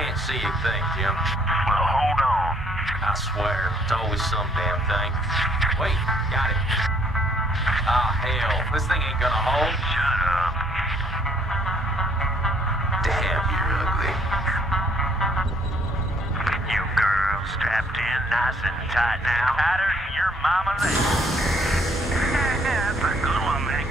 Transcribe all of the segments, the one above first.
can't see a thing, Jim. Well, hold on. I swear, it's always some damn thing. Wait, got it. Ah, hell, this thing ain't gonna hold. Shut up. Damn, you're ugly. You girls strapped in nice and tight now. Tighter than your mama. That's a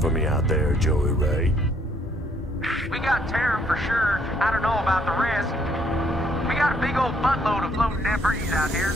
for me out there, Joey Ray? We got Terra for sure. I don't know about the rest. We got a big old buttload of floating debris out here.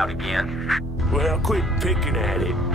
Out again. Well, quit picking at it.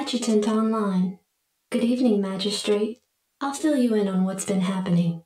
Adjutant online. Good evening, Magistrate. I'll fill you in on what's been happening.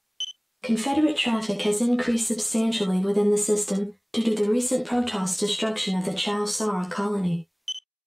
Confederate traffic has increased substantially within the system due to the recent Protoss destruction of the Chau Sara colony.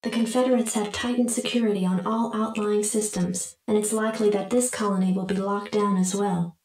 The Confederates have tightened security on all outlying systems, and it's likely that this colony will be locked down as well.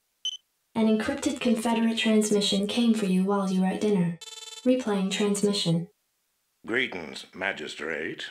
An encrypted Confederate transmission came for you while you were at dinner. Replaying transmission. Greetings, Magistrate.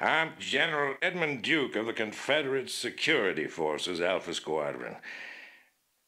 I'm General Edmund Duke of the Confederate Security Forces Alpha Squadron.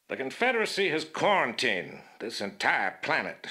The Confederacy has quarantined this entire planet,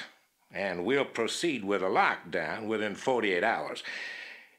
and we'll proceed with a lockdown within 48 hours.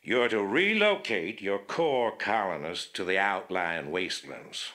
You're to relocate your core colonists to the outlying wastelands.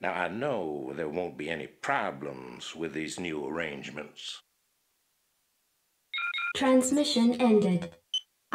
Now, I know there won't be any problems with these new arrangements. Transmission ended.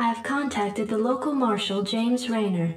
I have contacted the local marshal, James Raynor.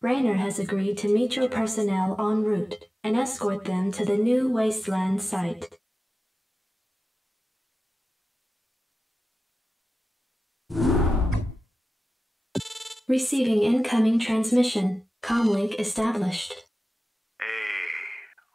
Raynor has agreed to meet your personnel en route and escort them to the new wasteland site. Receiving incoming transmission. Comlink established. Hey,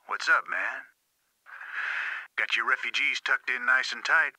what's up, man? Got your refugees tucked in nice and tight.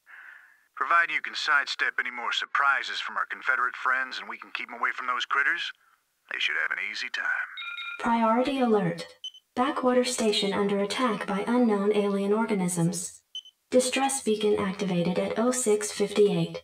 Providing you can sidestep any more surprises from our Confederate friends and we can keep them away from those critters, they should have an easy time. Priority alert. Backwater station under attack by unknown alien organisms. Distress beacon activated at 0658.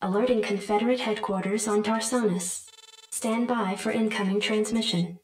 Alerting Confederate headquarters on Tarsonis. Stand by for incoming transmission.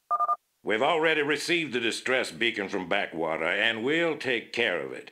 We've already received the distress beacon from Backwater, and we'll take care of it.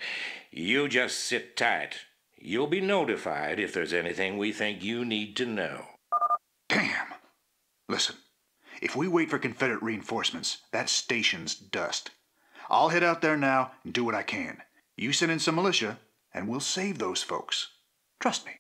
You just sit tight. You'll be notified if there's anything we think you need to know. Damn! Listen, if we wait for Confederate reinforcements, that station's dust. I'll head out there now and do what I can. You send in some militia, and we'll save those folks. Trust me.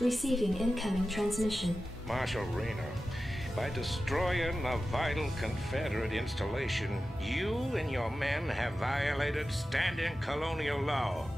Receiving incoming transmission. Marshal Raynor, by destroying a vital Confederate installation, you and your men have violated standing colonial law.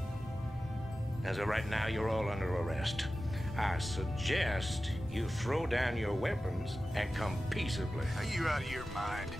As of right now, you're all under arrest. I suggest you throw down your weapons and come peaceably. Are you out of your mind?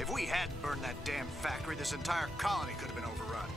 If we hadn't burned that damn factory, this entire colony could have been overrun.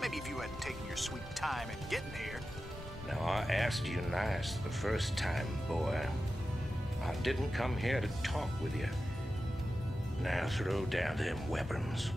Maybe if you hadn't taken your sweet time in getting here. Now, I asked you nice the first time, boy. I didn't come here to talk with you. Now throw down them weapons.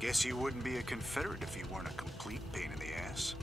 Guess you wouldn't be a Confederate if you weren't a complete pain in the ass.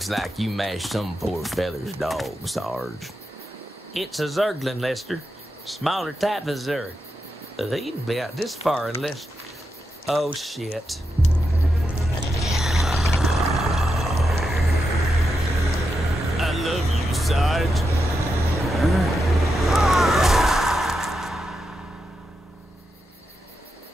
Looks like you mashed some poor feller's dog, Sarge. It's a Zergling, Lester. Smaller type of Zerg. They even be out this far unless... Oh, shit.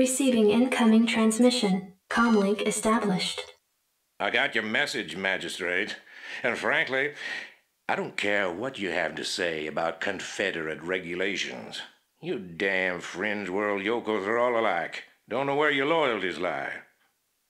Receiving incoming transmission. Comlink established. I got your message, Magistrate. And frankly, I don't care what you have to say about Confederate regulations. You damn fringe world yokels are all alike. Don't know where your loyalties lie.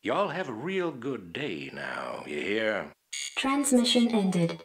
Y'all have a real good day now, you hear? Transmission ended.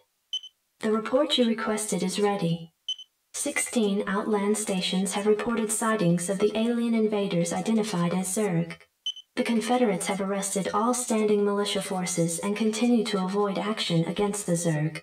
The report you requested is ready. 16 outland stations have reported sightings of the alien invaders identified as Zerg. The Confederates have arrested all standing militia forces and continue to avoid action against the Zerg.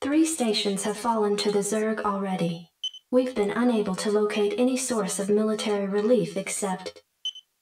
Three stations have fallen to the Zerg already. We've been unable to locate any source of military relief except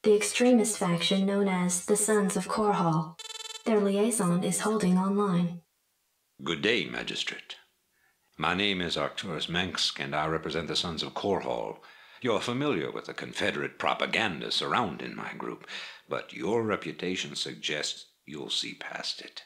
the extremist faction known as the Sons of Korhal. Their liaison is holding online. Good day, Magistrate. My name is Arcturus Mengsk, and I represent the Sons of Korhal. You're familiar with the Confederate propaganda surrounding my group, but your reputation suggests you'll see past it.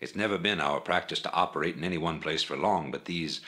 It's never been our practice to operate in any one place for long, but these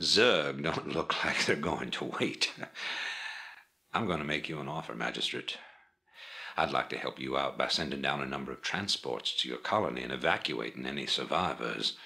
Zerg don't look like they're going to wait. I'm going to make you an offer, Magistrate. I'd like to help you out by sending down a number of transports to your colony and evacuating any survivors.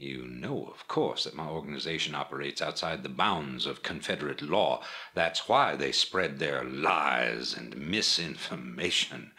You know, of course, that my organization operates outside the bounds of Confederate law. That's why they spread their lies and misinformation.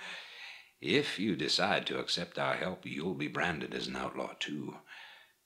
If you decide to accept our help, you'll be branded as an outlaw, too.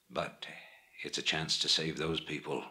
But it's a chance to save those people.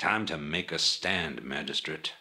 Time to make a stand, Magistrate.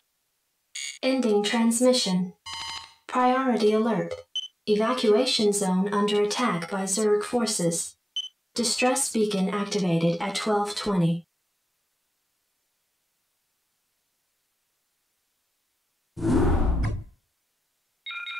Ending transmission. Priority alert. Evacuation zone under attack by Zerg forces. Distress beacon activated at 1220.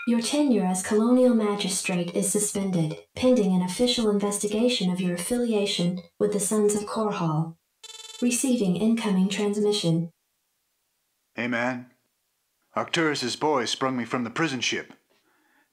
Your tenure as colonial magistrate is suspended, pending an official investigation of your affiliation with the Sons of Korhal. Receiving incoming transmission. Hey, man. Arcturus's boys sprung me from the prison ship.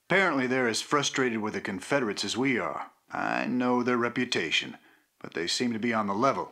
Apparently, they're as frustrated with the Confederates as we are. I know their reputation, but they seem to be on the level.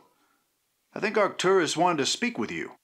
I think Arcturus wanted to speak with you.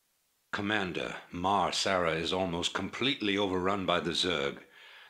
Commander, Mar Sara is almost completely overrun by the Zerg.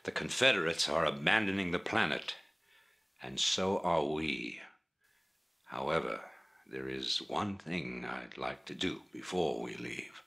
The Confederates are abandoning the planet, and so are we. However, there is one thing I'd like to do before we leave.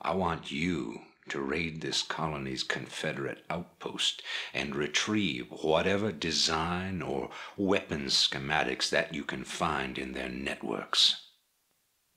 I want you to raid this colony's Confederate outpost and retrieve whatever design or weapons schematics that you can find in their networks.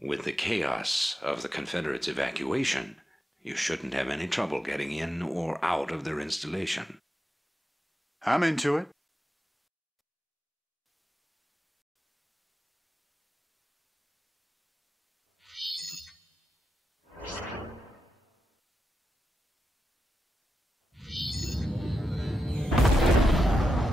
With the chaos of the Confederates' evacuation, you shouldn't have any trouble getting in or out of their installation. I'm into it.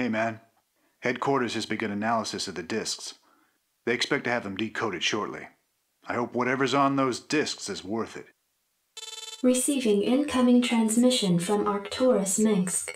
Hey man, headquarters has begun analysis of the discs. They expect to have them decoded shortly. I hope whatever's on those discs is worth it. Receiving incoming transmission from Arcturus Mengsk.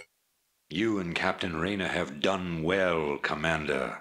You and Captain Raynor have done well, Commander.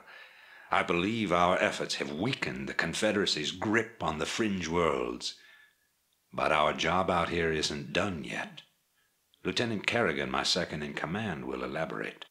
I believe our efforts have weakened the Confederacy's grip on the fringe worlds. But our job out here isn't done yet. Lieutenant Kerrigan, my second in command, will elaborate.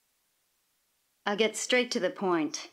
I'll get straight to the point.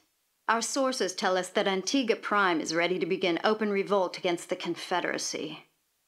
Our sources tell us that Antigua Prime is ready to begin open revolt against the Confederacy.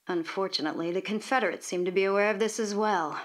Unfortunately, the Confederates seem to be aware of this as well.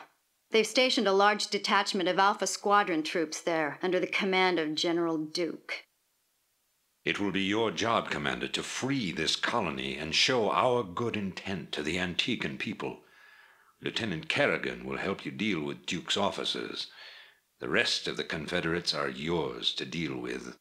They've stationed a large detachment of Alpha Squadron troops there under the command of General Duke. It will be your job, Commander, to free this colony and show our good intent to the Antiguan people. Lieutenant Kerrigan will help you deal with Duke's officers. The rest of the Confederates are yours to deal with.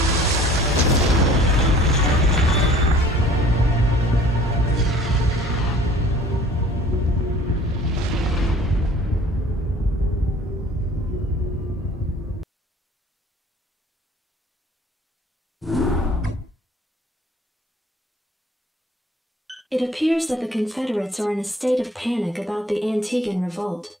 It appears that the Confederates are in a state of panic about the Antiguan revolt.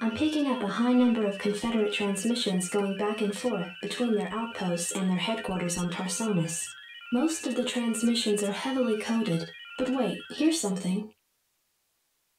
I'm picking up a high number of Confederate transmissions going back and forth between their outposts and their headquarters on Tarsonis. Most of the transmissions are heavily coded, but wait, here's something.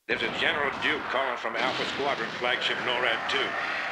There's a General Duke calling from Alpha Squadron flagship NORAD 2.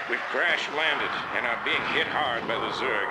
We've crash landed and are being hit hard by the Zerg.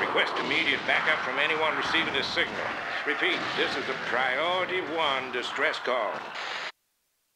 Request immediate backup from anyone receiving this signal. Repeat, this is a priority one distress call.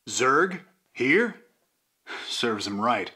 Zerg? Here? Serves them right.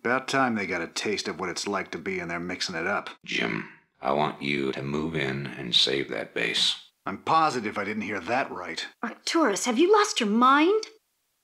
About time they got a taste of what it's like to be in there mixing it up. Jim, I want you to move in and save that base. I'm positive I didn't hear that right. Arcturus, have you lost your mind?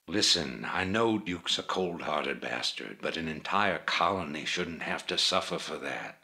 Listen, I know Duke's a cold hearted bastard, but an entire colony shouldn't have to suffer for that.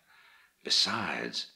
Besides,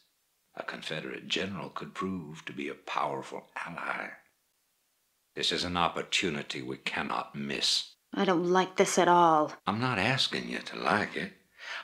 a Confederate general could prove to be a powerful ally. This is an opportunity we cannot miss. I don't like this at all. I'm not asking you to like it.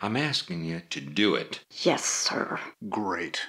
I'm asking you to do it. Yes, sir. Great.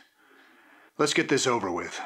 Let's get this over with.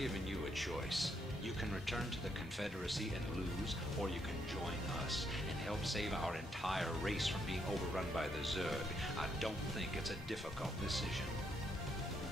I'm giving you a choice. You can return to the Confederacy and lose, or you can join us and help save our entire race from being overrun by the Zerg. I don't think it's a difficult decision.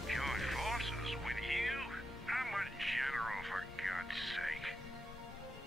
Join forces with you? I'm a general, for God's sake.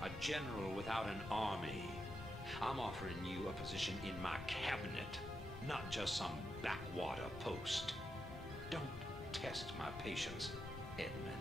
A general without an army. I'm offering you a position in my cabinet, not just some backwater post. Don't test my patience, Edmund.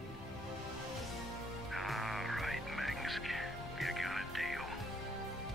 All right, Mengsk. You got a deal.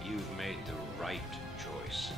You've made the right choice,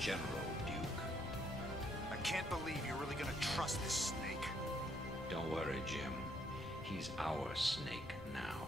General Duke. I can't believe you're really gonna trust this snake. Don't worry, Jim. He's our snake now.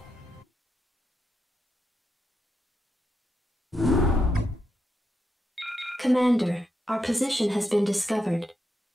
Commander, our position has been discovered.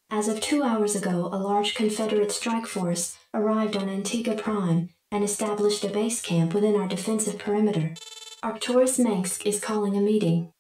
As of two hours ago, a large Confederate strike force arrived on Antigua Prime and established a base camp within our defensive perimeter. Arcturus Mengsk is calling a meeting.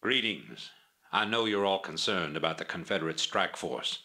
Greetings. I know you're all concerned about the Confederate strike force.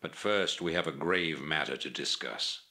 But first, we have a grave matter to discuss.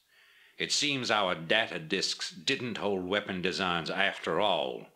It seems our data disks didn't hold weapon designs after all.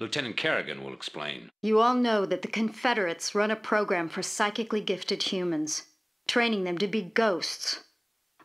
Lieutenant Kerrigan will explain. You all know that the Confederates run a program for psychically gifted humans, training them to be ghosts.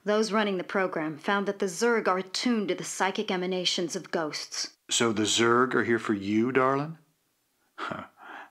Those running the program found that the Zerg are attuned to the psychic emanations of ghosts. So the Zerg are here for you, darling? Huh.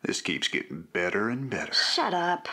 This keeps getting better and better. Shut up.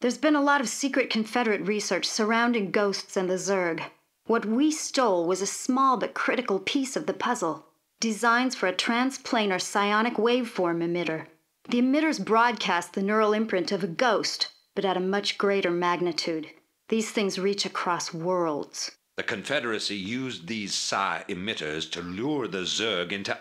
There's been a lot of secret Confederate research surrounding ghosts and the Zerg. What we stole was a small but critical piece of the puzzle designs for a transplanar psionic waveform emitter. The emitters broadcast the neural imprint of a ghost, but at a much greater magnitude. These things reach across worlds. The Confederacy used these psi emitters to lure the Zerg into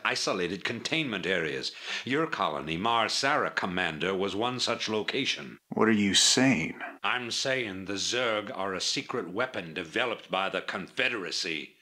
isolated containment areas. Your colony, Mar Sara Commander, was one such location. What are you saying? I'm saying the Zerg are a secret weapon developed by the Confederacy.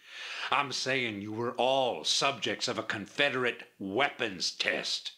I'm saying you were all subjects of a Confederate weapons test.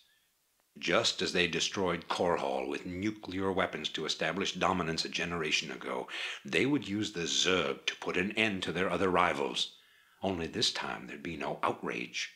Just as they destroyed Korhal with nuclear weapons to establish dominance a generation ago, they would use the Zerg to put an end to their other rivals. Only this time there'd be no outrage.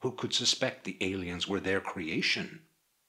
Who could suspect the aliens were their creation?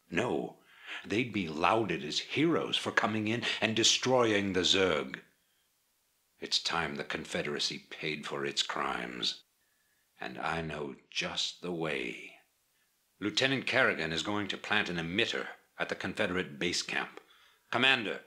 No, they'd be lauded as heroes for coming in and destroying the Zerg. It's time the Confederacy paid for its crimes. And I know just the way. Lieutenant Kerrigan is going to plant an emitter at the Confederate base camp. Commander,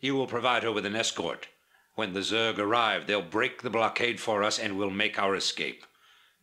you will provide her with an escort. When the Zerg arrive, they'll break the blockade for us and we'll make our escape.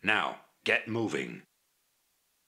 Now, get moving.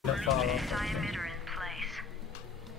emitter in place.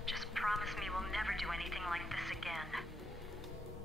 Just promise me we'll never do anything like this again.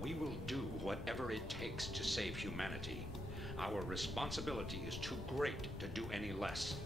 We will do whatever it takes to save humanity. Our responsibility is too great to do any less.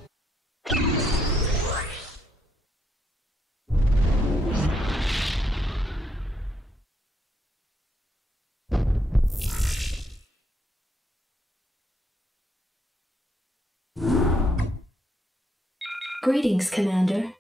Greetings, Commander.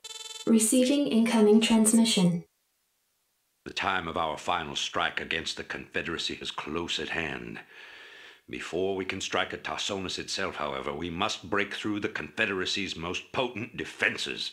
Receiving incoming transmission. The time of our final strike against the Confederacy is close at hand. Before we can strike at Tarsonis itself, however, we must break through the Confederacy's most potent defenses.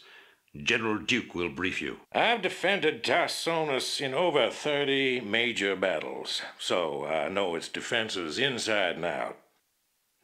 General Duke will brief you. I've defended Tarsonis in over 30 major battles, so I know its defenses inside and out.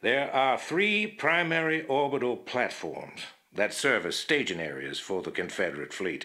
There are three primary orbital platforms that serve as staging areas for the Confederate fleet.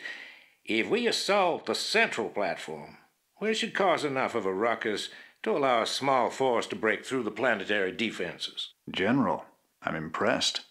If we assault the central platform, we should cause enough of a ruckus to allow a small force to break through the planetary defenses. General, I'm impressed.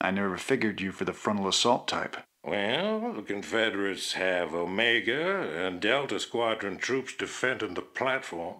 I never figured you for the frontal assault type. Well, the Confederates have Omega and Delta Squadron troops defending the platform.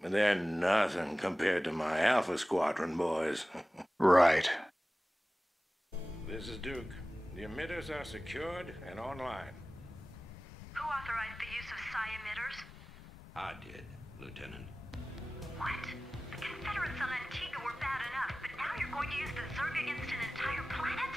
But they're nothing compared to my Alpha Squadron boys. right. This is Duke. The emitters are secured and online. Who authorized the use of psi emitters? I did, Lieutenant. What? The Confederates on Antigua were bad enough, but now you're going to use the Zerg against an entire planet?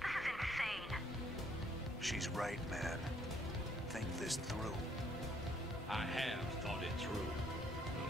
This is insane. She's right, man. Think this through. I have thought it through.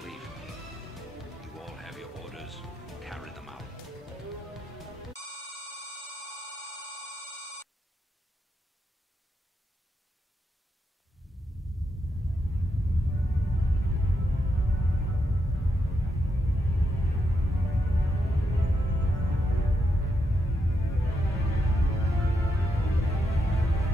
Believe me. You all have your orders. Carry them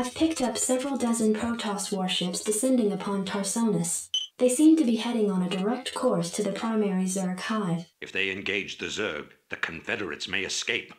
I've picked up several dozen Protoss warships descending upon Tarsonis. They seem to be heading on a direct course to the primary Zerg hive. If they engage the Zerg, the Confederates may escape.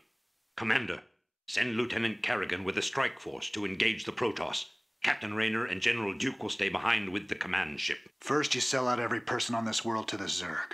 Commander, send Lieutenant Kerrigan with a strike force to engage the Protoss. Captain Raynor and General Duke will stay behind with the command ship. First, you sell out every person on this world to the Zerg.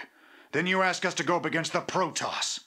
Then you ask us to go up against the Protoss.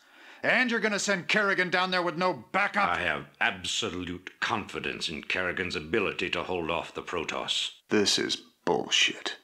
And you're gonna send Kerrigan down there with no backup? I have absolute confidence in Kerrigan's ability to hold off the Protoss. This is bullshit.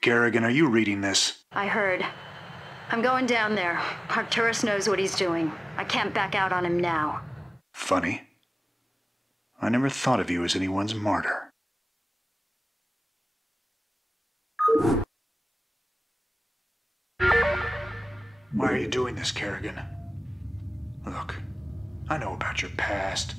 Kerrigan, are you reading this? I heard. I'm going down there. Arcturus knows what he's doing. I can't back out on him now. Funny. I never thought of you as anyone's martyr. Why are you doing this, Kerrigan? Look, I know about your past.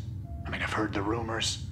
I mean, I've heard the rumors.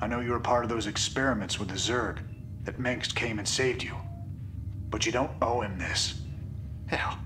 I know you were part of those experiments with the Zerg, that Mengsk came and saved you. But you don't owe him this. Hell,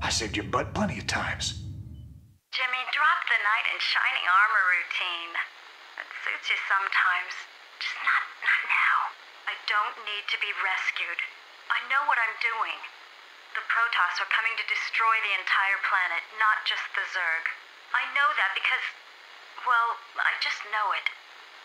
I saved your butt plenty of times. Jimmy, drop the knight in shining armor routine. It suits you sometimes. Just not, not now. I don't need to be rescued. I know what I'm doing. The Protoss are coming to destroy the entire planet, not just the Zerg. I know that because, well, I just know it.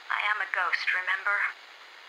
I am a ghost, remember?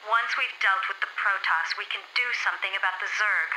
Once we've dealt with the Protoss, we can do something about the Zerg.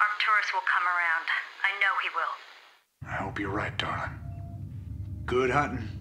Arcturus will come around. I know he will. I hope you're right, darling. Good hunting.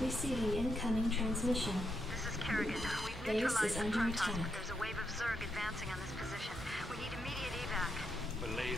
Receiving incoming transmission. This is Kerrigan. We've Base is under attack.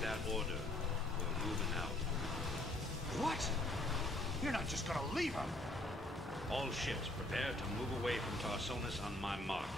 That order. We're moving out. What? You're not just gonna leave him. All ships prepare to move away from Tarsonis on my mark.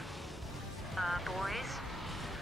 Uh, boys?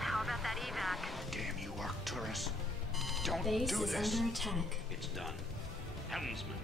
How about that evac? Damn you, Arcturus. Don't Base do is this. under attack. It's done. Helmsman,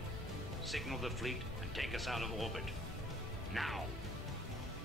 signal the fleet and take us out of orbit. Now.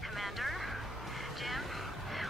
Commander? Jim?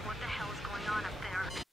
What the hell is going on up there?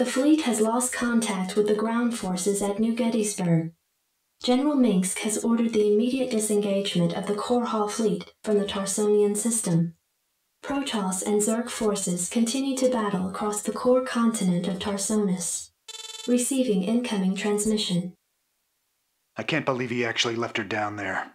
The fleet has lost contact with the ground forces at New Gettysburg. General Mengsk has ordered the immediate disengagement of the Korhal fleet from the Tarsonian system. Protoss and Zerg forces continue to battle across the core continent of Tarsonis. Receiving incoming transmission. I can't believe he actually left her down there.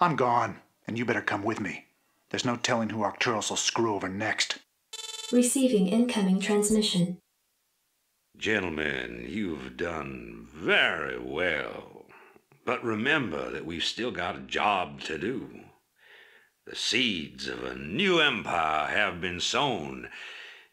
I'm gone, and you better come with me. There's no telling who Arcturus will screw over next. Receiving incoming transmission. Gentlemen, you've done very well. But remember that we've still got a job to do. The seeds of a new empire have been sown,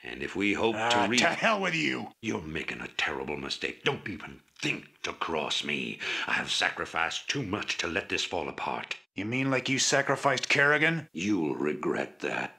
and if we hope Ah, to reap. to hell with you! You're making a terrible mistake. Don't even think to cross me. I have sacrificed too much to let this fall apart. You mean like you sacrificed Kerrigan? You'll regret that.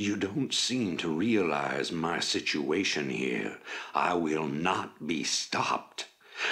You don't seem to realize my situation here. I will not be stopped.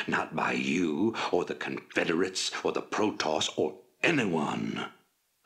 Not by you, or the Confederates, or the Protoss, or anyone.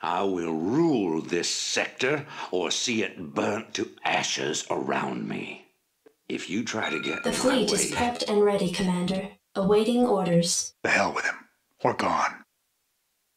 I will rule this sector, or see it burnt to ashes around me. If you try to get The in my fleet way, is prepped and ready, Commander. Awaiting orders. The hell with him. We're gone.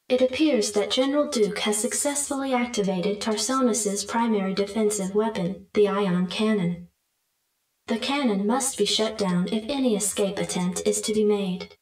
It appears that General Duke has successfully activated Tarsonis' primary defensive weapon, the ion cannon. The cannon must be shut down if any escape attempt is to be made.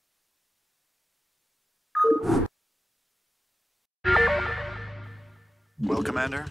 Well, Commander,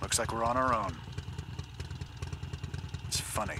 looks like we're on our own. It's funny.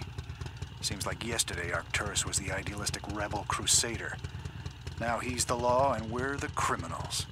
Seems like yesterday Arcturus was the idealistic rebel crusader. Now he's the law and we're the criminals.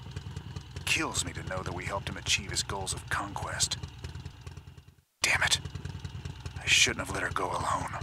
Kills me to know that we helped him achieve his goals of conquest. Damn it. I shouldn't have let her go alone.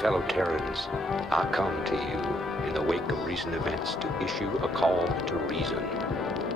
Fellow Terrans, I come to you in the wake of recent events to issue a call to reason.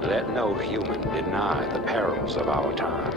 Let no human deny the perils of our time.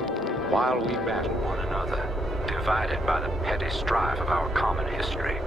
While we battle one another, divided by the petty strife of our common history,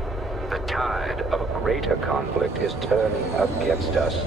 the tide of a greater conflict is turning against us,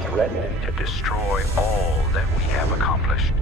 threatening to destroy all that we have accomplished.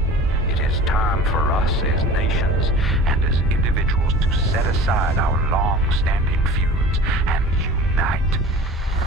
It is time for us as nations and as individuals to set aside our long-standing feuds and unite.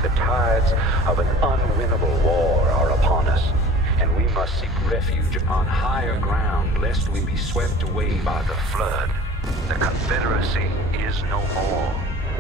The tides of an unwinnable war are upon us, and we must seek refuge upon higher ground lest we be swept away by the flood. The Confederacy is no more.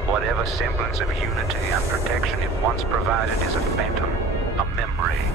Whatever semblance of unity and protection it once provided is a phantom, a memory.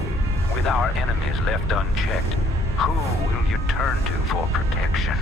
With our enemies left unchecked, who will you turn to for protection?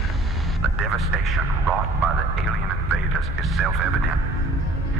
The devastation wrought by the alien invaders is self-evident.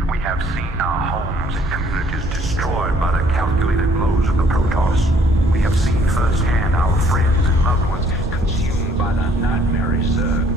We have seen our homes and communities destroyed by the calculated blows of the Protoss. We have seen firsthand our friends and loved ones consumed by the nightmare Zerg.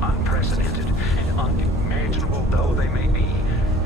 Unprecedented and unimaginable though they may be,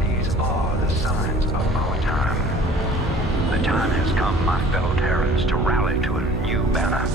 these are the signs of our time. The time has come, my fellow Terrans, to rally to a new banner.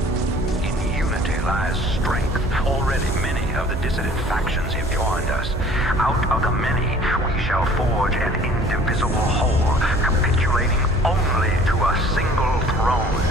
Lies strength. Already many of the dissident factions have joined us. Out of the many, we shall forge an indivisible whole, capitulating only to a single throne.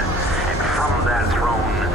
And from that throne,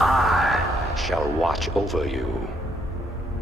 I shall watch over you.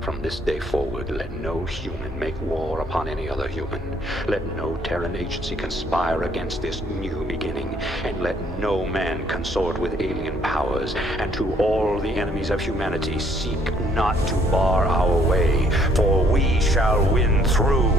From this day forward, let no human make war upon any other human. Let no Terran agency conspire against this new beginning, and let no man consort with alien powers. And to all the enemies of humanity, seek not to bar our way, for we shall win through,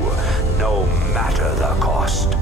no matter the cost.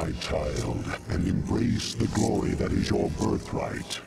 My child, and embrace the glory that is your birthright.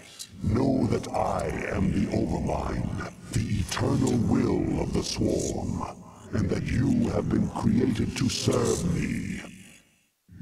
Know that I am the Overmind, the eternal will of the Swarm, and that you have been created to serve me.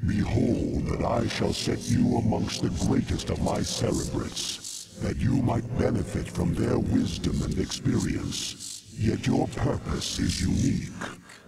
Behold that I shall set you amongst the greatest of my cerebrates, that you might benefit from their wisdom and experience. Yet your purpose is unique.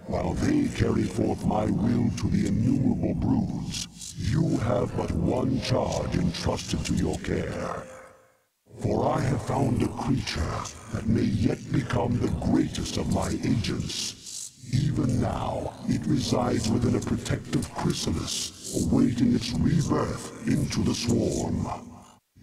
While they carry forth my will to the innumerable broods, you have but one charge entrusted to your care. For I have found a creature that may yet become the greatest of my agents. Even now, it resides within a protective chrysalis, awaiting its rebirth into the swarm.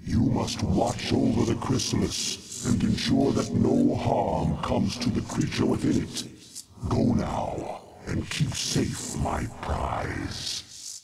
You must watch over the chrysalis and ensure that no harm comes to the creature within it. Go now, and keep safe my prize.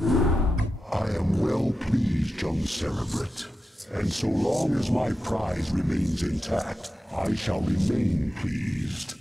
I am well pleased, young Cerebrate, and so long as my prize remains intact, I shall remain pleased.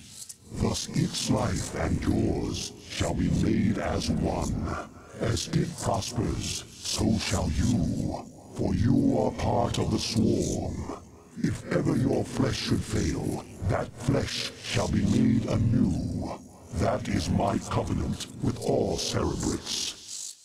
Thus its life and yours shall be made as one. As it prospers, so shall you, for you are part of the swarm. If ever your flesh should fail, that flesh shall be made anew. That is my covenant with all Cerebrates.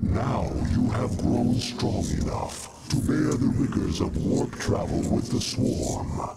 Now you have grown strong enough to bear the rigors of warp travel with the Swarm.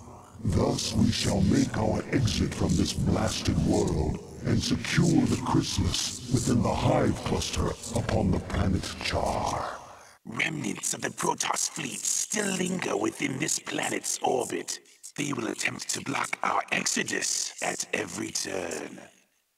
Thus we shall make our exit from this blasted world and secure the chrysalis within the hive cluster upon the planet Char. Remnants of the Protoss fleet still linger within this planet's orbit. They will attempt to block our exodus at every turn.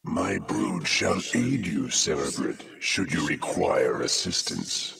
My brood shall aid you, Cerebrate, should you require assistance.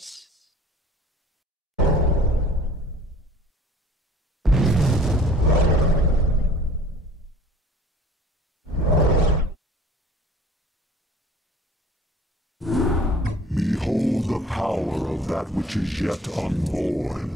Behold the power of that which is yet unborn.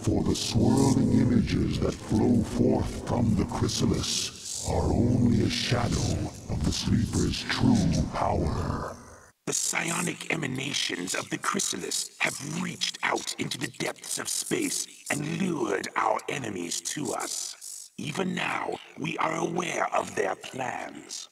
For the swirling images that flow forth from the chrysalis are only a shadow of the sleeper's true power. The psionic emanations of the chrysalis have reached out into the depths of space and lured our enemies to us. Even now, we are aware of their plans.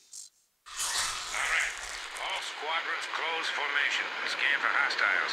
Squadrons close formation. Scan for hostiles.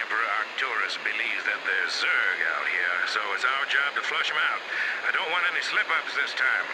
Emperor Arcturus believes that there's Zerg out here, so it's our job to flush them out. I don't want any slip-ups this time.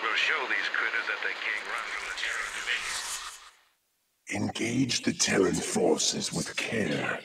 We'll show these critters that they can't run from the Terran base. Engage the Terran forces with care.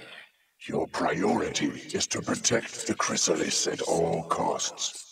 Your priority is to protect the chrysalis at all costs.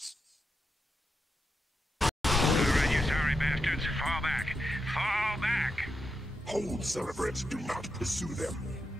Hold, Cerebrate. Do not pursue them.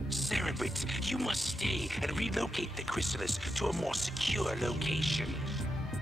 Cerebrate, you must stay and relocate the chrysalis to a more secure location.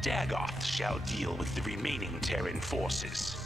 Daggoth shall deal with the remaining Terran forces.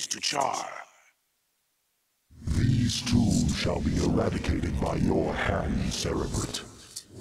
Enemies to Char. These too shall be eradicated by your hand, Cerebrate.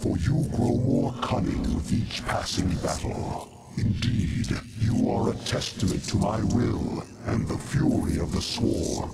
For you grow more cunning with each passing battle. Indeed, you are a testament to my will and the fury of the Swarm.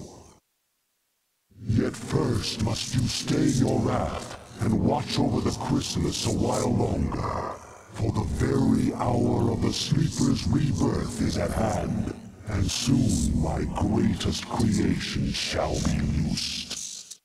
Yet first must you stay your wrath and watch over the chrysalis a while longer. For the very hour of the Sleeper's rebirth is at hand, and soon my greatest creation shall be loosed.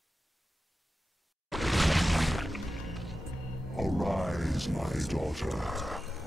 Arise, my daughter.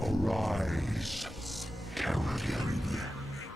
Arise, Kerrigan.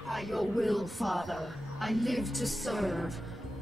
By your will, Father, I live to serve.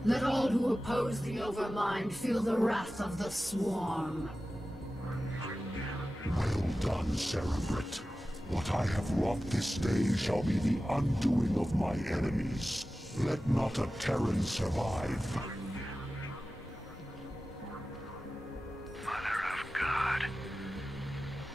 Let all who oppose the Overmind feel the wrath of the Swarm. Well done, Cerebrate. What I have wrought this day shall be the undoing of my enemies. Let not a Terran survive. Mother of God.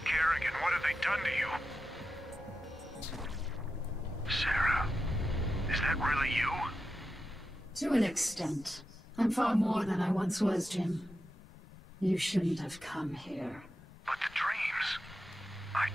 Kerrigan, what have they done to you? Sarah, is that really you? To an extent. I'm far more than I once was, Jim. You shouldn't have come here. But the dreams. I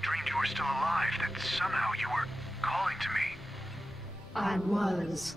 dreamed you were still alive, that somehow you were calling to me. I was.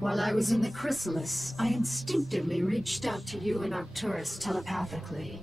While I was in the chrysalis, I instinctively reached out to you and Arcturus telepathically.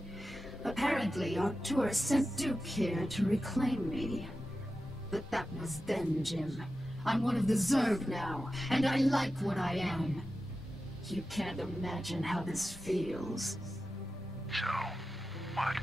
Apparently, Arcturus sent Duke here to reclaim me. But that was then, Jim. I'm one of the Zerg now, and I like what I am. You can't imagine how this feels. So, what?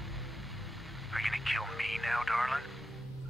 You gonna kill me now, darling?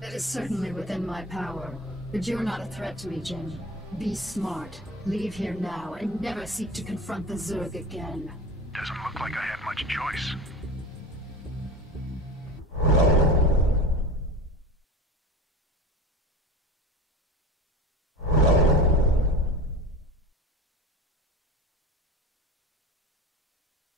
That is certainly within my power. But you're not a threat to me, Jim. Be smart. Leave here now, and never seek to confront the Zerg again. Doesn't look like I have much choice.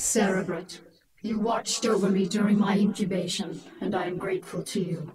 Cerebrate, you watched over me during my incubation, and I am grateful to you.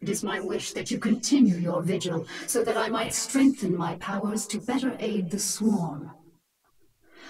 It is my wish that you continue your vigil, so that I might strengthen my powers to better aid the Swarm.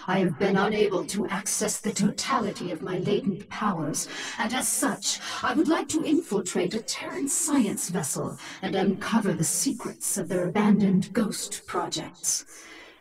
I have been unable to access the totality of my latent powers, and as such, I would like to infiltrate a Terran science vessel and uncover the secrets of their abandoned ghost projects.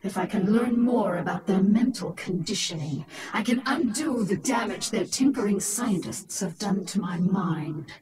If I can learn more about their mental conditioning, I can undo the damage their tinkering scientists have done to my mind.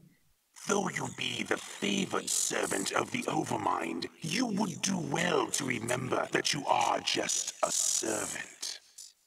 Though you be the favored servant of the Overmind, you would do well to remember that you are just a servant.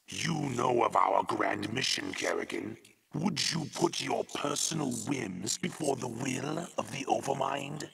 You know of our grand mission, Kerrigan. Would you put your personal whims before the will of the Overmind?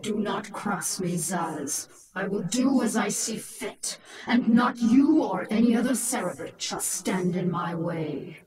Do not cross me, Zasz. I will do as I see fit, and not you or any other Cerebrate shall stand in my way.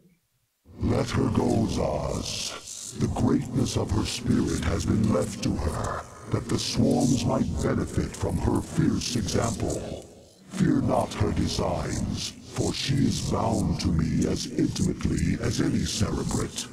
Let her go, Zasz. The greatness of her spirit has been left to her, that the swarms might benefit from her fierce example. Fear not her designs, for she is bound to me as intimately as any Cerebrate.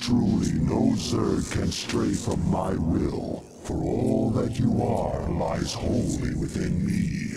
Truly no Zerg can stray from my will, for all that you are lies wholly within me.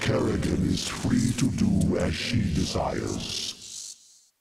Kerrigan is free to do as she desires.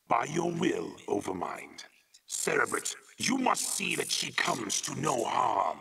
By your will, Overmind. Cerebrate, you must see that she comes to no harm.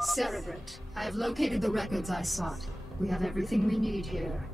Cerebrate, I have located the records I sought. We have everything we need here.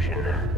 Cold fusion.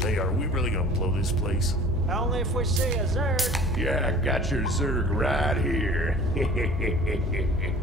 Hey, are we really gonna blow this place? Only if we see a Zerg. Yeah, I got your Zerg right here.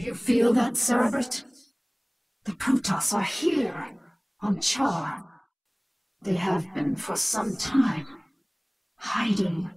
you feel that, Cerebrate? The Protoss are here, on Char. They have been for some time, hiding.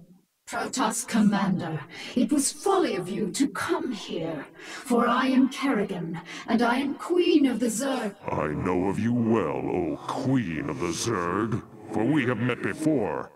Protoss Commander, it was folly of you to come here, for I am Kerrigan, and I am Queen of the Zerg. I know of you well, O Queen of the Zerg, for we have met before.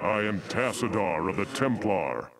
I am Tassadar of the Templar.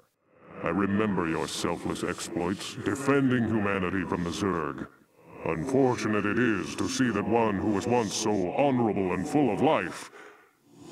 I remember your selfless exploits, defending humanity from the Zerg. Unfortunate it is to see that one who was once so honorable and full of life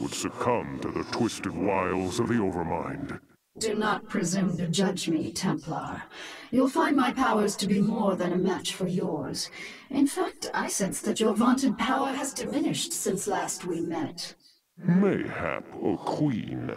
would succumb to the twisted wiles of the Overmind. Do not presume to judge me, Templar. You'll find my powers to be more than a match for yours. In fact, I sense that your vaunted power has diminished since last we met. Mayhap, O Queen.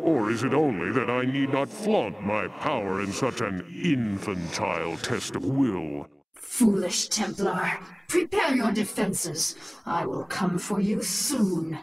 Or is it only that I need not flaunt my power in such an infantile test of will? Foolish Templar. Prepare your defenses. I will come for you soon.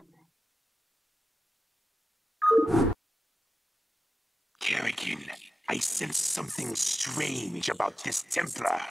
Kerrigan, I sense something strange about this Templar.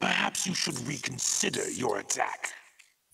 Perhaps you should reconsider your attack.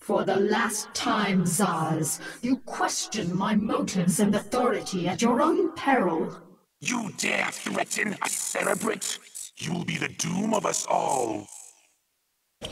For the last time, Zasz, you question my motives and authority at your own peril. You dare threaten a Cerebrate? You'll be the doom of us all.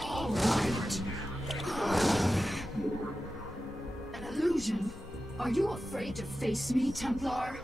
All right. An illusion? Are you afraid to face me, Templar?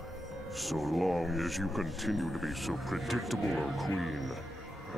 So long as you continue to be so predictable, O Queen,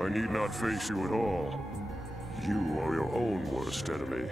I need not face you at all. You are your own worst enemy.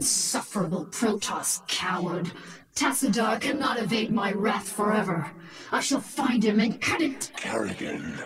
Insufferable Protoss coward. Tassadar cannot evade my wrath forever. I shall find him and cut it. Kerrigan,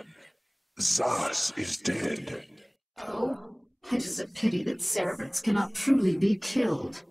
Zasz is dead. Oh, it is a pity that Cerebrates cannot truly be killed.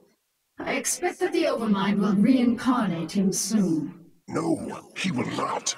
I expect that the Overmind will reincarnate him soon. No, he will not.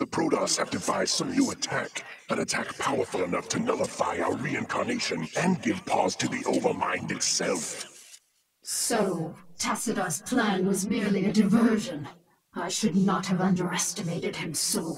The Protoss have devised some new attack. An attack powerful enough to nullify our reincarnation and give pause to the Overmind itself. So, Tassadar's plan was merely a diversion. I should not have underestimated him so.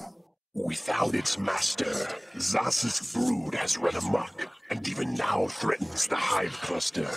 Without its master, Zasz's brood has run amok, and even now threatens the Hive Cluster.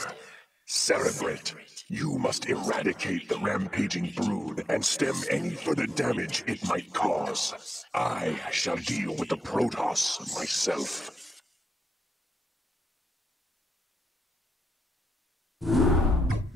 Cerebrate, you must eradicate the rampaging brood and stem any further damage it might cause. I shall deal with the Protoss myself.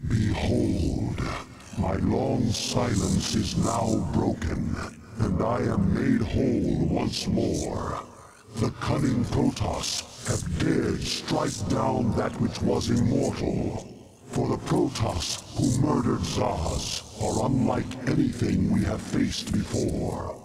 Behold, my long silence is now broken, and I am made whole once more. The cunning Protoss have dared strike down that which was immortal. For the Protoss who murdered Zasz are unlike anything we have faced before.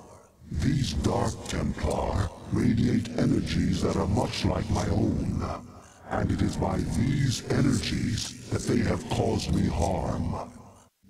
These Dark Templar radiate energies that are much like my own. And it is by these energies that they have caused me harm.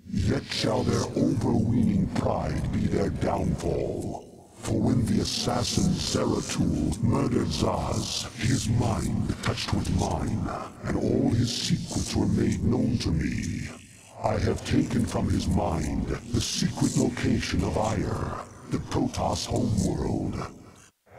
Yet shall their overweening pride be their downfall. For when the assassin Zeratul murdered Zasz, his mind touched with mine, and all his secrets were made known to me. I have taken from his mind the secret location of Aiur, the Protoss homeworld.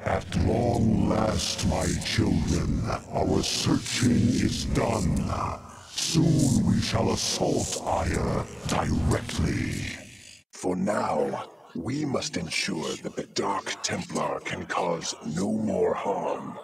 At long last, my children, our searching is done. Soon we shall assault Aiur directly. For now, we must ensure that the Dark Templar can cause no more harm.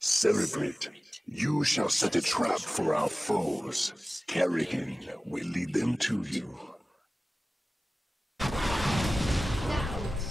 Cerebrate, you shall set a trap for our foes. Kerrigan will lead them to you. Now,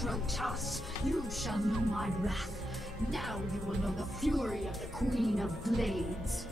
Protoss, you shall know my wrath. Now you will know the fury of the Queen of Blades.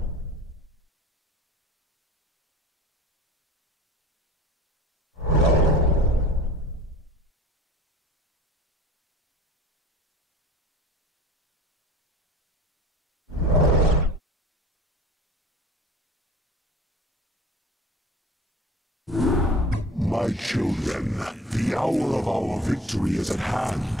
My children, the hour of our victory is at hand.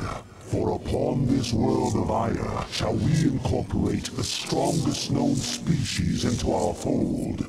For upon this world of Aiur shall we incorporate the strongest known species into our fold.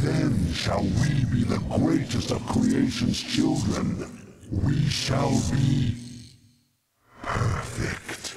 Then shall we be the greatest of creation's children. We shall be perfect.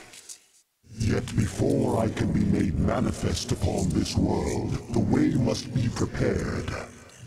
Yet before I can be made manifest upon this world, the way must be prepared.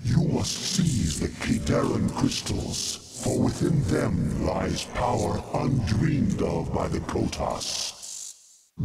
You must seize the Khaydarin crystals, for within them lies power undreamed of by the Protoss.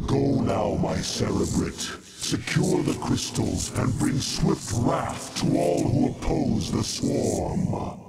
Go now, my Cerebrate. Secure the crystals and bring swift wrath to all who oppose the swarm.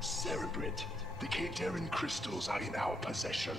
Cerebrate, the Khaydarin crystals are in our possession.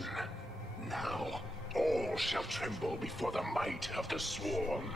Now, all shall tremble before the might of the swarm.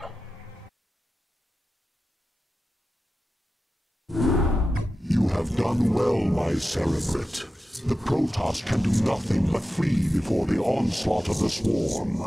You have done well, my Cerebrate. The Protoss can do nothing but flee before the onslaught of the swarm.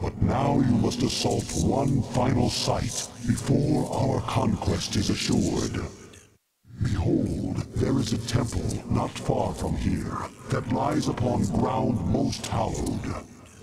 But now you must assault one final site before our conquest is assured. Behold, there is a temple not far from here that lies upon ground most hallowed.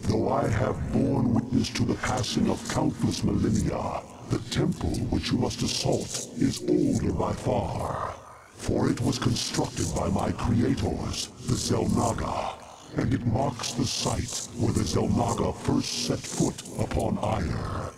Though I have borne witness to the passing of countless millennia, the temple which you must assault is older by far. For it was constructed by my creators, the Xel'Naga, and it marks the site where the Xel'Naga first set foot upon Aiur.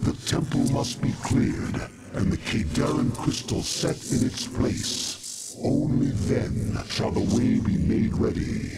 The temple must be cleared, and the Khaydarin crystal set in its place. Only then shall the way be made ready,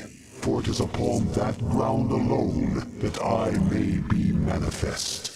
for it is upon that ground alone that I may be manifest.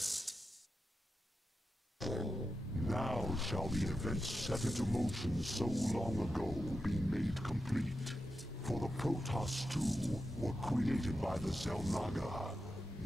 Now shall the events set into motion so long ago be made complete. For the Protoss too were created by the Xel'Naga.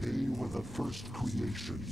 They were the first creation,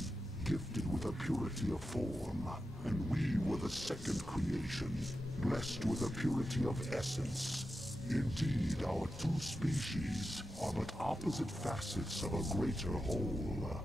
gifted with a purity of form, and we were the second creation, blessed with a purity of essence. Indeed, our two species are but opposite facets of a greater whole.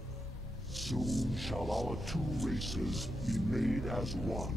Soon shall our two races be made as one.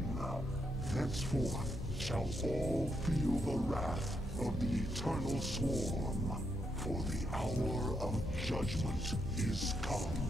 Thenceforth shall all feel the wrath of the eternal swarm, for the hour of judgment is come.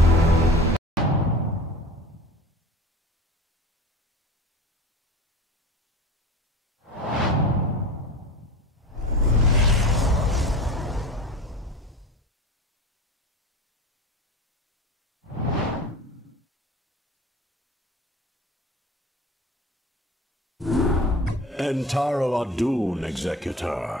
Entaro Adun, Executor.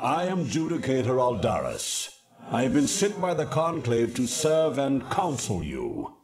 I am Judicator Aldaris. I have been sent by the Conclave to serve and counsel you.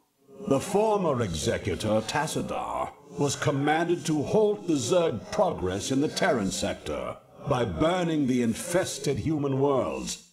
The former Executor, Tassadar, was commanded to halt the Zerg progress in the Terran sector by burning the infested human worlds.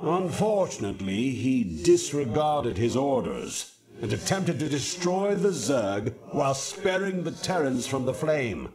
Unfortunately, he disregarded his orders and attempted to destroy the Zerg while sparing the Terrans from the flame.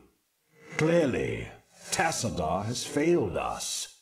Clearly, Tassadar has failed us.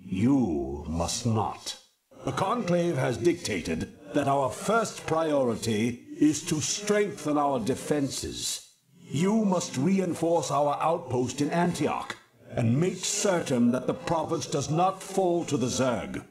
You must not. The Conclave has dictated that our first priority is to strengthen our defenses. You must reinforce our outpost in Antioch and make certain that the province does not fall to the Zerg.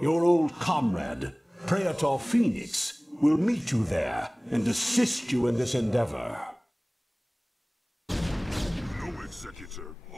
Your old comrade, Praetor Fenix, will meet you there and assist you in this endeavor.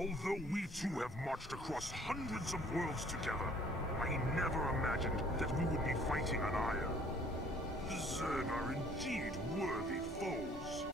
Although we too have marched across hundreds of worlds together, I never imagined that we would be fighting on Aiur. The Zerg are indeed worthy foes.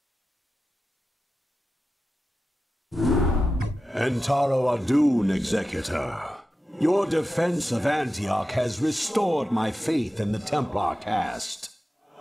Entaro Adun, Executor. Your defense of Antioch has restored my faith in the Templar caste.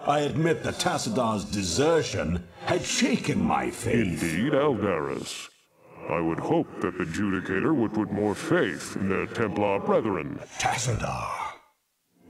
I admit that Tassadar's desertion had shaken my faith. Indeed, Aldaris. I would hope that the Judicator would put more faith in their Templar brethren. Tassadar,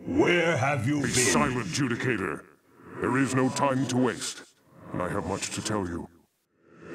where have you Be been? silent, Judicator. There is no time to waste, and I have much to tell you.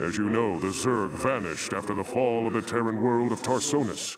As you know, the Zerg vanished after the fall of the Terran world of Tarsonis,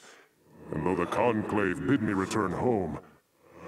and though the Conclave bid me return home,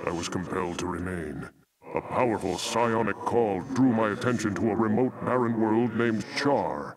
I was compelled to remain. A powerful psionic call drew my attention to a remote barren world named Char.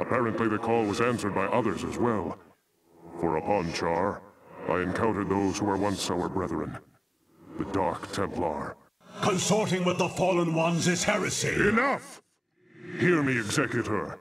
Apparently the call was answered by others as well. For upon Char, I encountered those who were once our brethren, the Dark Templar. Consorting with the Fallen Ones is heresy. Enough! Hear me, Executor,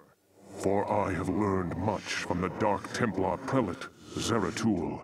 for I have learned much from the Dark Templar prelate, Zeratul.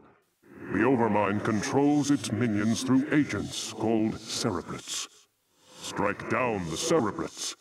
The Overmind controls its minions through agents called Cerebrates. Strike down the Cerebrates,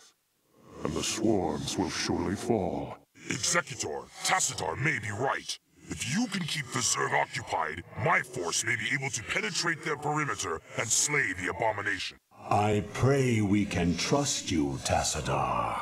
and the swarms will surely fall. Executor, Tassadar may be right. If you can keep the Zerg occupied, my force may be able to penetrate their perimeter and slay the abomination. I pray we can trust you, Tassadar.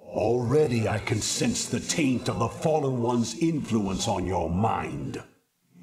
Already I can sense the taint of the Fallen One's influence on your mind.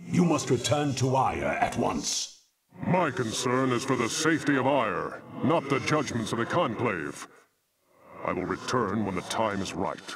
You must return to Aiur at once. My concern is for the safety of Aiur, not the judgments of the Conclave. I will return when the time is right.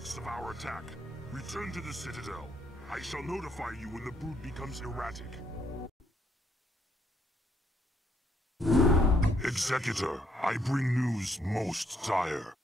Effects of our attack. Return to the Citadel. I shall notify you when the brood becomes erratic. Executor, I bring news most dire.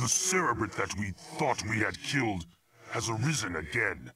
The Cerebrate that we thought we had killed has arisen again.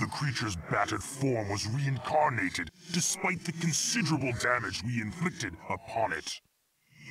The creature's battered form was reincarnated despite the considerable damage we inflicted upon it.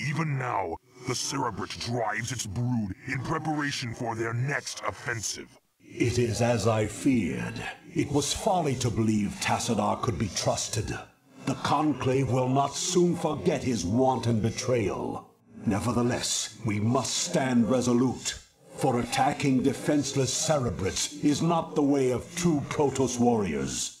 Even now, the Cerebrate drives its brood in preparation for their next offensive. It is as I feared. It was folly to believe Tassadar could be trusted. The Conclave will not soon forget his wanton betrayal. Nevertheless, we must stand resolute. For attacking defenseless Cerebrates is not the way of true Protoss warriors.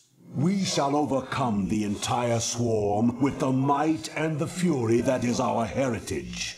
We shall overcome the entire swarm with the might and the fury that is our heritage.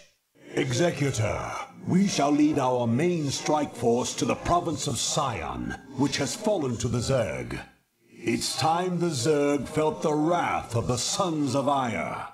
Executor, we shall lead our main strike force to the province of Scion, which has fallen to the Zerg. It's time the Zerg felt the wrath of the Sons of Aiur.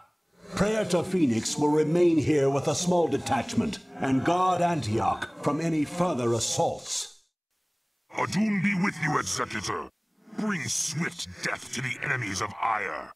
Praetor Fenix will remain here with a small detachment and guard Antioch from any further assaults. Adun be with you, Executor. Bring swift death to the enemies of Aiur.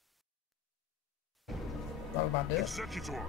What about this? Executor,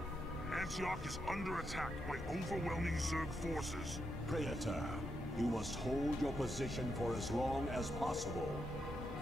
Antioch is under attack by overwhelming Zerg forces. Praetor, you must hold your position for as long as possible.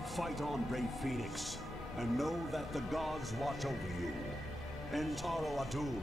Fight on, brave Fenix, and know that the gods watch over you. Entaro Adun.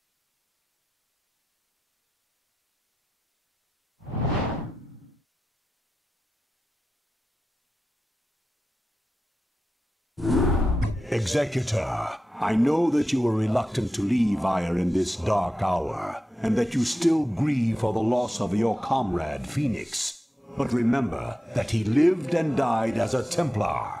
Executor, I know that you were reluctant to leave Aiur in this dark hour, and that you still grieve for the loss of your comrade, Fenix. But remember that he lived and died as a Templar.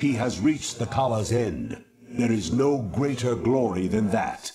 He has reached the Khala's end. There is no greater glory than that.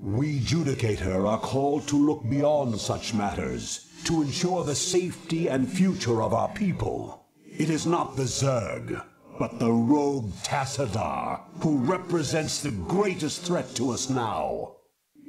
We Judicator are called to look beyond such matters, to ensure the safety and future of our people. It is not the Zerg, but the rogue Tassadar, who represents the greatest threat to us now.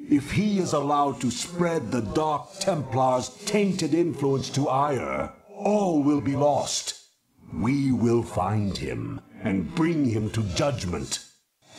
If he is allowed to spread the Dark Templar's tainted influence to Aiur, all will be lost. We will find him and bring him to judgment.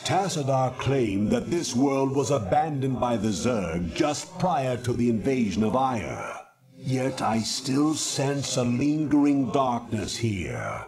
Tassadar claimed that this world was abandoned by the Zerg just prior to the invasion of Aiur. Yet I still sense a lingering darkness here.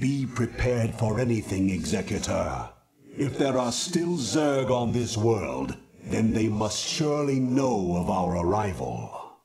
Be prepared for anything, Executor. If there are still Zerg on this world, then they must surely know of our arrival.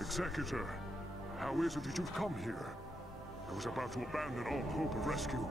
Executor, how is it that you've come here? I was about to abandon all hope of rescue.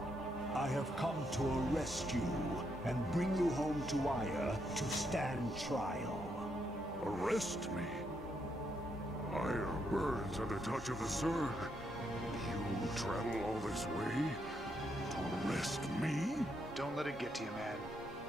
I have come to arrest you and bring you home to Aiur to stand trial. Arrest me? Aiur burns at the touch of the Zerg. You travel all this way to arrest me? Don't let it get to you, man.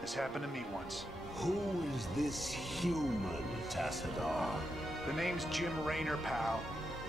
This happened to me once. Who is this human, Tassadar? The name's Jim Raynor, pal.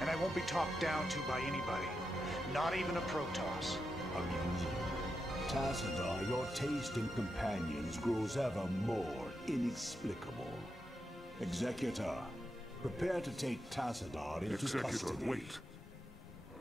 And I won't be talked down to by anybody. Not even a Protoss. Amusing. Tassadar, your taste in companions grows ever more inexplicable. Executor, prepare to take Tassadar into Executor, custody. wait.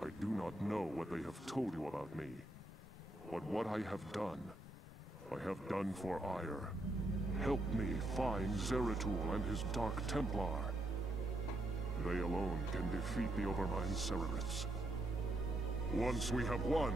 I do not know what they have told you about me. But what I have done, I have done for Aiur. Help me find Zeratul and his Dark Templar. They alone can defeat the Overmind Cerebrates. Once we have won,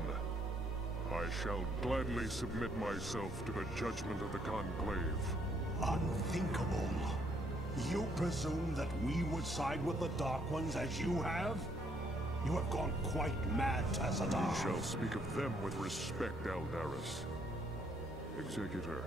I shall gladly submit myself to the judgment of the Conclave. Unthinkable. You presume that we would side with the Dark Ones as you have? You have gone quite mad, Tassadar. We shall speak of them with respect, Aldaris. Executor,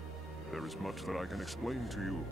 there is much that I can explain to you.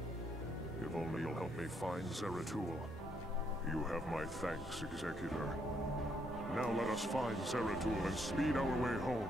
If only you'll help me find Zeratul. You have my thanks, Executor. Now let us find Zeratul and speed our way home.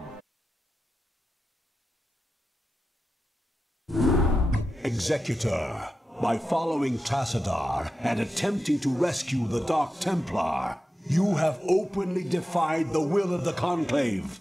Executor, by following Tassadar and attempting to rescue the Dark Templar, you have openly defied the will of the Conclave.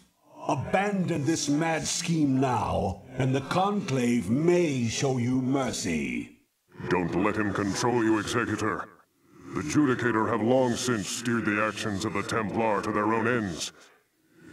Abandon this mad scheme now, and the Conclave may show you mercy. Don't let him control you, Executor. The Judicator have long since steered the actions of the Templar to their own ends.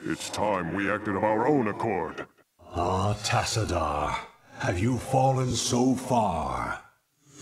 It's time we acted of our own accord. Ah, Tassadar, have you fallen so far?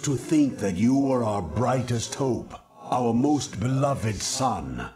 To think that you were our brightest hope, our most beloved son.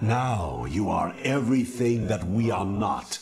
Now you are everything that we are not.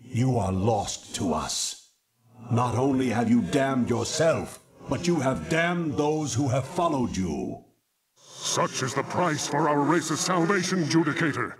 You are lost to us. Not only have you damned yourself, but you have damned those who have followed you. Such is the price for our race's salvation, Judicator.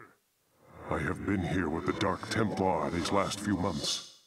I have been here with the Dark Templar these last few months.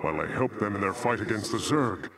While I helped them in their fight against the Zerg,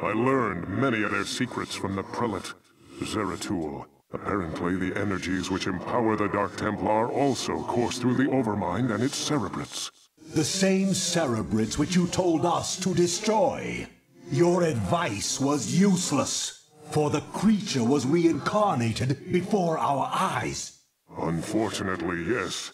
I learned many of their secrets from the Prelate, Zeratul. Apparently, the energies which empower the Dark Templar also course through the Overmind and its cerebrates. The same cerebrates which you told us to destroy. Your advice was useless, for the creature was reincarnated before our eyes. Unfortunately, yes.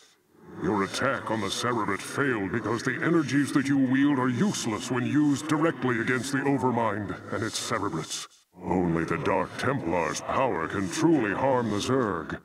Your attack on the Cerebrate failed because the energies that you wield are useless when used directly against the Overmind and its Cerebrates. Only the Dark Templar's power can truly harm the Zerg.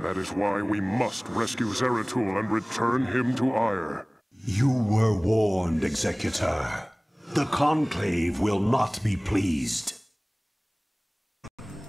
That is why we must rescue Zeratul and return him to Aiur. You were warned, Executor. The Conclave will not be pleased.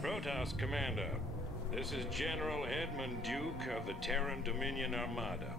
Protoss Commander, this is General Edmund Duke of the Terran Dominion Armada.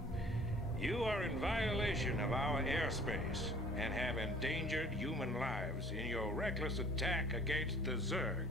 You are in violation of our airspace and have endangered human lives in your reckless attack against the Zerg.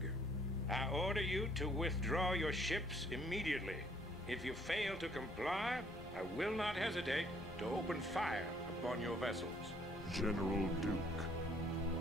I order you to withdraw your ships immediately. If you fail to comply, I will not hesitate to open fire upon your vessels. General Duke,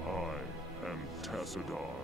I am Tassadar,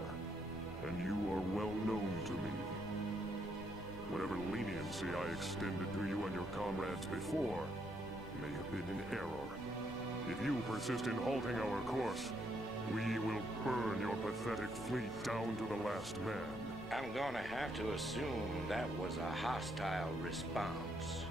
and you are well known to me. Whatever leniency I extended to you and your comrades before may have been in error. If you persist in halting our course, we will burn your pathetic fleet down to the last man. I'm gonna have to assume that was a hostile response.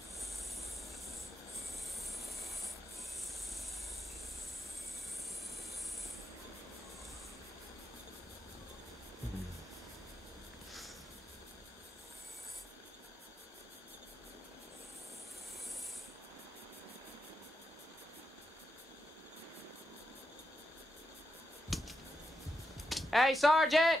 Hey, Sergeant!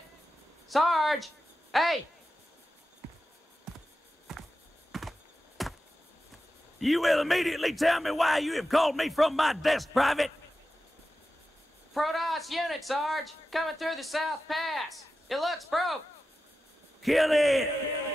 Sarge! Hey! You will immediately tell me why you have called me from my desk, Private. Protoss unit, Sarge! Coming through the South Pass! It looks broke! Kill it!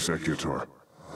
Executor,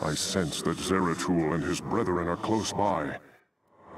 I sense that Zeratul and his brethren are close by,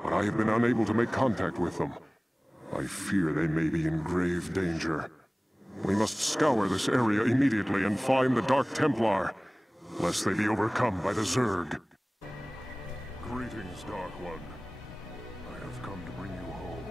but I have been unable to make contact with them. I fear they may be in grave danger. We must scour this area immediately and find the Dark Templar, lest they be overcome by the Zerg. Greetings, Dark One. I have come to bring you home.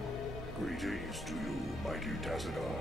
Greetings to you, mighty Tassadar.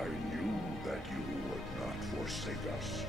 I knew that you would not forsake us.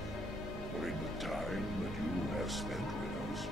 For in the time that you have spent with us,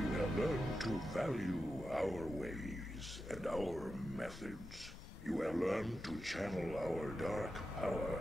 you have learned to value our ways and our methods. You have learned to channel our dark power,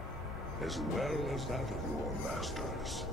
as well as that of your masters.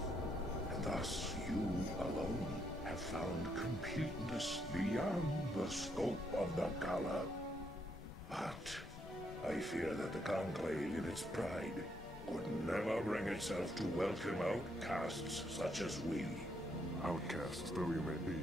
And thus you alone have found completeness beyond the scope of the Khala. But I fear that the Conclave in its pride could never bring itself to welcome outcasts such as we. Outcasts though you may be,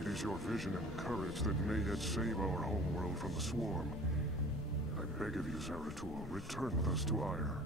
it is your vision and courage that may yet save our homeworld from the swarm. I beg of you, Zeratul, return with us to Aiur.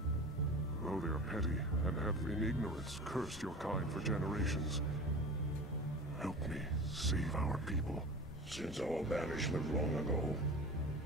Though they are petty and have in ignorance cursed your kind for generations, help me save our people. Since our banishment long ago,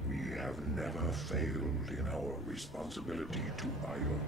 we have never failed in our responsibility to Aiur.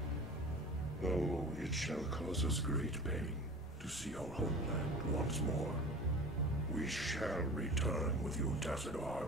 Though it shall cause us great pain to see our homeland once more, we shall return with you, Tassadar.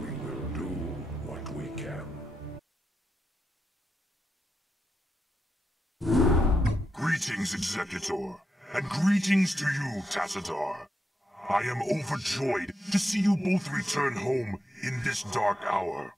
We will do what we can. Greetings, Executor, and greetings to you, Tassadar. I am overjoyed to see you both return home in this dark hour.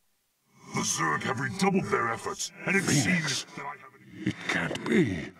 The Zerg have redoubled their efforts, and it seems that I have... It can't be.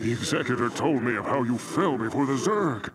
The Executor told me of how you fell before the Zerg.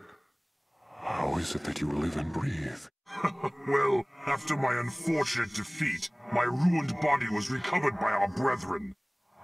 How is it that you live and breathe? well, after my unfortunate defeat, my ruined body was recovered by our brethren.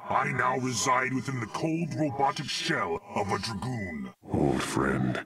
I now reside within the cold robotic shell of a dragoon. Old friend,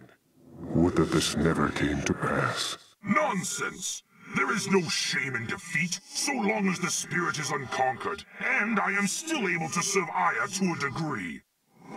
would that this never came to pass. Nonsense! There is no shame in defeat, so long as the spirit is unconquered, and I am still able to serve Aiur to a degree.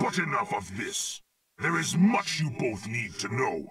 But enough of this. There is much you both need to know.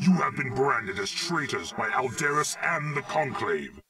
You have been branded as traitors by Aldaris and the Conclave.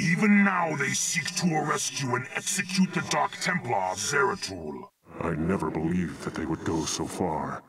Even now they seek to arrest you and execute the Dark Templar of Zeratul. I never believed that they would go so far.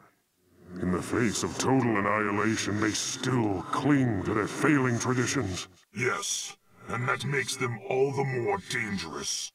In the face of total annihilation, they still cling to their failing traditions. Yes, and that makes them all the more dangerous.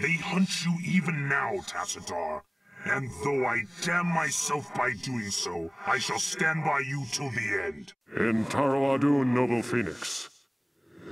They hunt you even now, Tassadar, and though I damn myself by doing so, I shall stand by you till the end. En Taro Adun, Noble Fenix.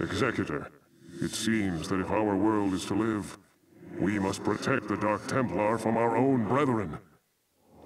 Executor, it seems that if our world is to live, we must protect the Dark Templar from our own brethren.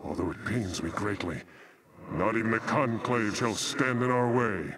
Although it pains me greatly, not even the Conclave shall stand in our way.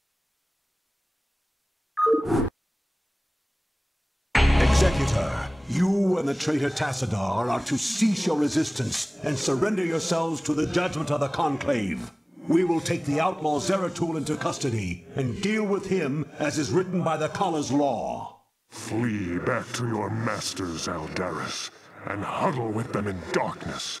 Executor, you and the traitor Tassadar are to cease your resistance and surrender yourselves to the judgment of the Conclave. We will take the outlaw Zeratul into custody and deal with him as is written by the Khala's law. Flee back to your masters, Aldaris, and huddle with them in darkness.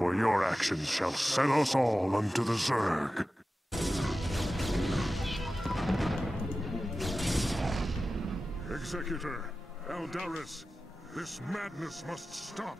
For your actions shall set us all unto the Zerg. Executor, Aldaris, this madness must stop.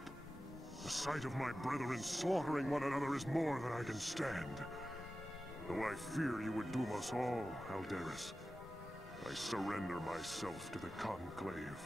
The sight of my brethren slaughtering one another is more than I can stand. Though I fear you would doom us all, Aldaris, I surrender myself to the Conclave.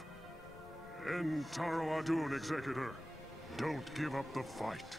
En Taro Adun, Executor. Don't give up the fight.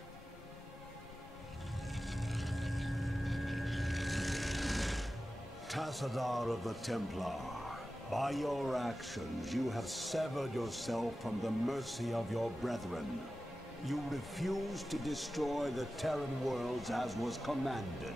Tassadar of the Templar, by your actions you have severed yourself from the mercy of your brethren. You refuse to destroy the Terran worlds as was commanded.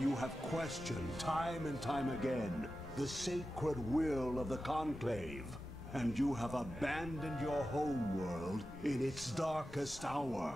You have questioned time and time again the sacred will of the Conclave, and you have abandoned your home world in its darkest hour.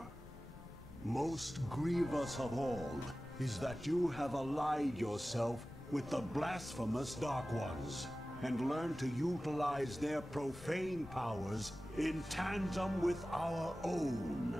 Most grievous of all is that you have allied yourself with the blasphemous Dark Ones, and learn to utilize their profane powers in tandem with our own.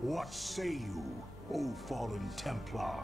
What say you, O fallen Templar?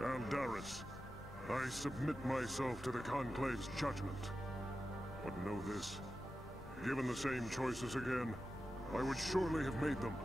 Aldaris, I submit myself to the Conclave's judgment. But know this, given the same choices again, I would surely have made them.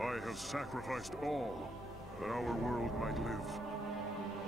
I have sacrificed all that our world might live.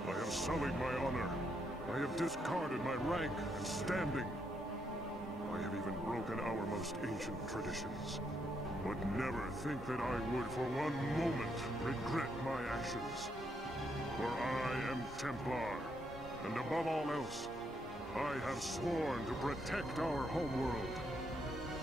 I have sullied my honor. I have discarded my rank and standing. I have even broken our most ancient traditions. But never think that I would for one moment regret my actions. For I am Templar, and above all else, I have sworn to protect our homeworld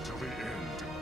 till the end.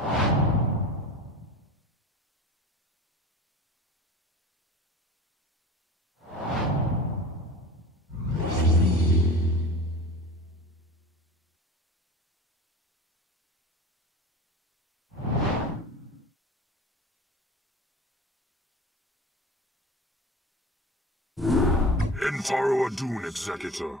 En Taro Adun, Executor.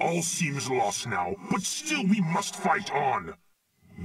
All seems lost now, but still we must fight on.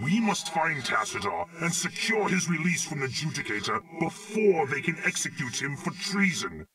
We must find Tassadar and secure his release from the Judicator before they can execute him for treason.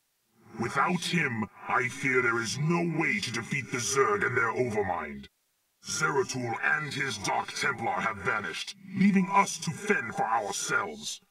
Without him, I fear there is no way to defeat the Zerg and their Overmind. Zeratul and his Dark Templar have vanished, leaving us to fend for ourselves.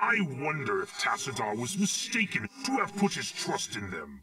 I wonder if Tassadar was mistaken to have put his trust in them.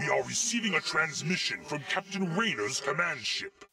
We are receiving a transmission from Captain Raynor's command ship.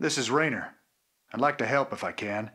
This is Rayner. I'd like to help if I can.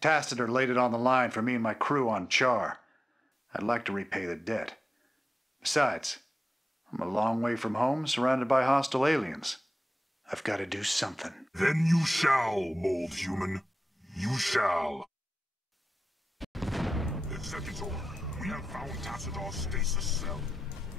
Tassadar laid it on the line for me and my crew on Char. I'd like to repay the debt. Besides, I'm a long way from home, surrounded by hostile aliens. I've got to do something. Then you shall, mold human. You shall. Executor, we have found Tassadar's stasis cell.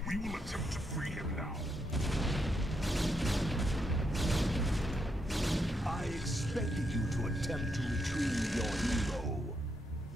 We will attempt to free him now. I expected you to attempt to retrieve your hero.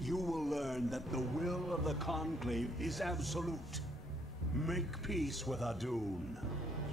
You will learn that the will of the Conclave is absolute. Make peace with Adun.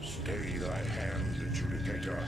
Stay thy hand, adjudicator.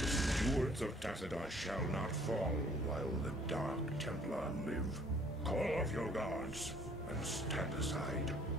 The stewards of Tassadar shall not fall while the Dark Templar live. Call off your guards and stand aside, and you may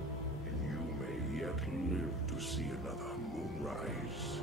yet live to see another moonrise.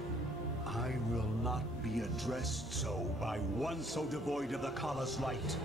I will not be addressed so by one so devoid of the Khala's light.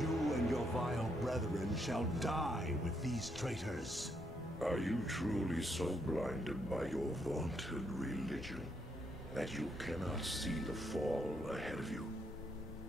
You and your vile brethren shall die with these traitors. Are you truly so blinded by your vaunted religion that you cannot see the fall ahead of you?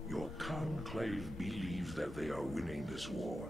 Your conclave believes that they are winning this war,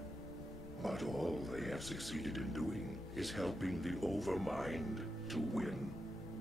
but all they have succeeded in doing is helping the Overmind to win.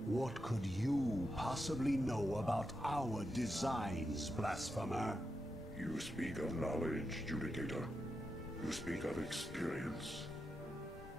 What could you possibly know about our designs, blasphemer? You speak of knowledge, Judicator. You speak of experience.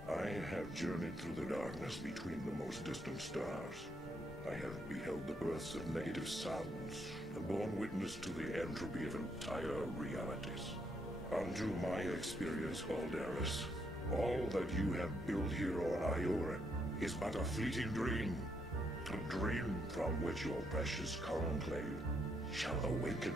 I have journeyed through the darkness between the most distant stars. I have beheld the births of negative suns, and borne witness to the entropy of entire realities. Unto my experience, Aldaris, all that you have built here on Aiur is but a fleeting dream. A dream from which your precious conclave shall awaken,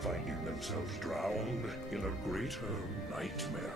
finding themselves drowned in a greater nightmare.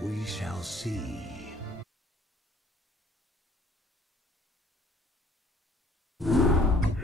We shall see.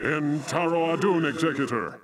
En Taro Adun, Executor.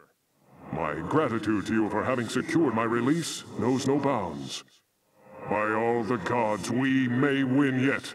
My gratitude to you for having secured my release knows no bounds. By all the gods, we may win yet.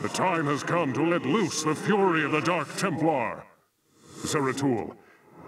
The time has come to let loose the fury of the Dark Templar. Zeratul,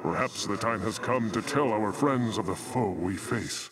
perhaps the time has come to tell our friends of the foe we face.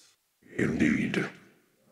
Indeed.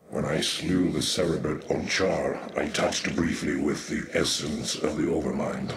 When I slew the Cerebrate on Char, I touched briefly with the essence of the Overmind.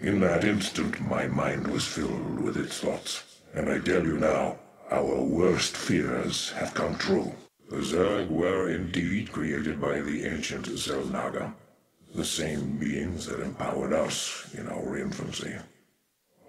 In that instant, my mind was filled with its thoughts. And I tell you now, our worst fears have come true. The Zerg were indeed created by the ancient Xel'Naga, the same beings that empowered us in our infancy.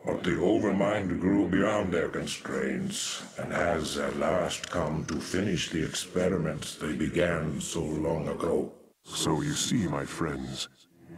But the Overmind grew beyond their constraints, and has at last come to finish the experiments they began so long ago. So you see, my friends,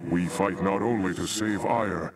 we fight not only to save Aiur,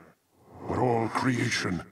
but all creation.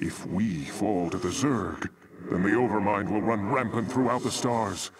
If we fall to the Zerg, then the Overmind will run rampant throughout the stars,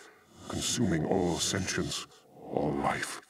consuming all sentience, all life.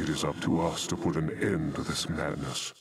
It is up to us to put an end to this madness,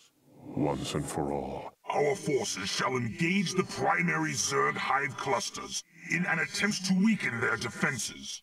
once and for all. Our forces shall engage the primary Zerg hive clusters in an attempt to weaken their defenses.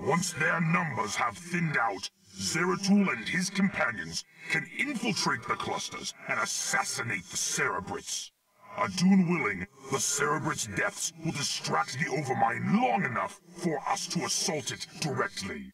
Once their numbers have thinned out, Zeratul and his companions can infiltrate the clusters and assassinate the Cerebrates. Adun willing, the Cerebrates' deaths will distract the Overmind long enough for us to assault it directly.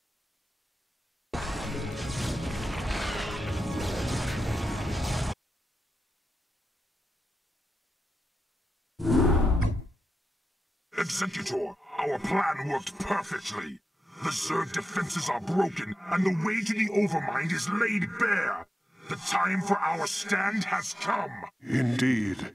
Executor, our plan worked perfectly. The Zerg defenses are broken, and the way to the Overmind is laid bare. The time for our stand has come. Indeed.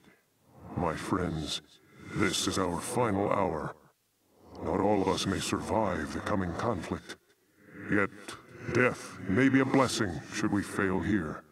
My friends, this is our final hour. Not all of us may survive the coming conflict. Yet, death may be a blessing should we fail here.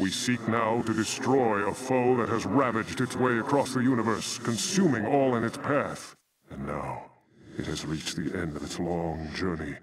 We seek now to destroy a foe that has ravaged its way across the universe, consuming all in its path. And now, it has reached the end of its long journey.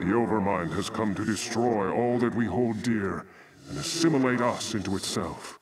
The Overmind has come to destroy all that we hold dear and assimilate us into itself.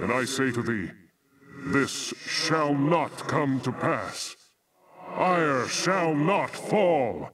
And I say to thee, this shall not come to pass. Aiur shall not fall.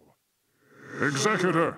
Executor,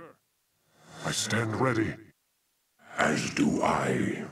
I stand ready. As do I.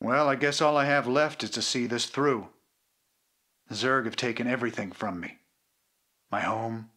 Well, I guess all I have left is to see this through. The Zerg have taken everything from me. My home,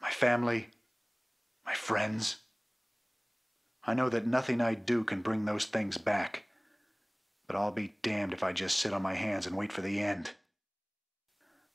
my family, my friends. I know that nothing I do can bring those things back. But I'll be damned if I just sit on my hands and wait for the end.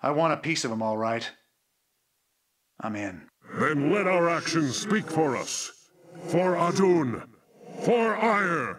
I want a piece of them, all right. I'm in. Then let our actions speak for us. For Adun. For Aiur.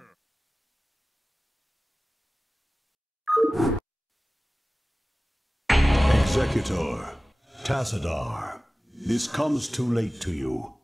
Executor, Tassadar, this comes too late to you.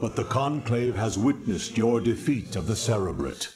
But the Conclave has witnessed your defeat of the Cerebrate.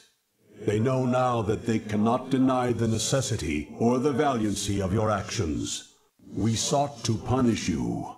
They know now that they cannot deny the necessity or the valiancy of your actions. We sought to punish you,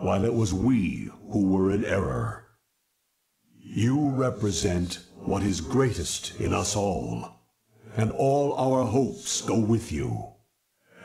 while it was we who were in error. You represent what is greatest in us all, and all our hopes go with you.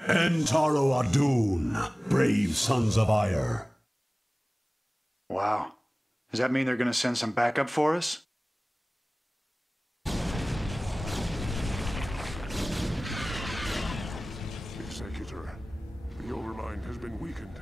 En Taro Adun, brave sons of Aiur. Wow. Does that mean they're going to send some backup for us? Has been weakened,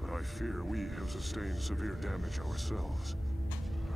but I fear we have sustained severe damage ourselves.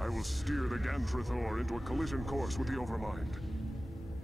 I will steer the Gantrithor into a collision course with the Overmind.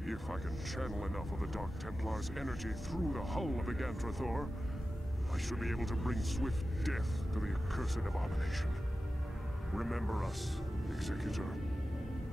If I can channel enough of the Dark Templar's energy through the hull of the Gantrithor, I should be able to bring swift death to the accursed abomination. Remember us, Executor.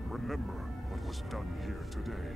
Remember what was done here today.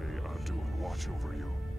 May Adun watch over you.